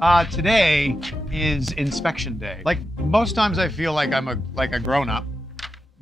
Uh, today is inspection day. Like most times, I feel like I'm a like a grown up.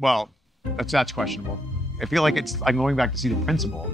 Well, that's that's questionable. I feel like it's I'm going back to see the principal,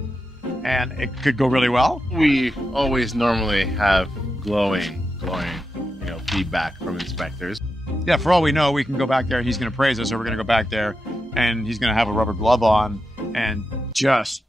and it could go really well. We always normally have glowing, glowing, you know, feedback from inspectors. Yeah, for all we know, we can go back there. and He's going to praise us, or we're going to go back there, and he's going to have a rubber glove on and just,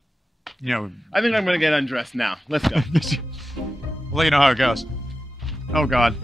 you know, I think I'm gonna get undressed now. Let's go. we'll let you know how it goes. Oh God.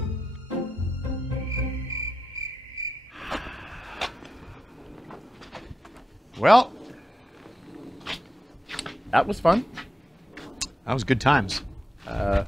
Well, that was fun. that was good times. Uh,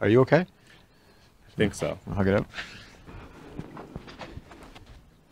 are you okay? I think so. I'll hug it up.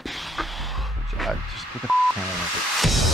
Just put the camera on it.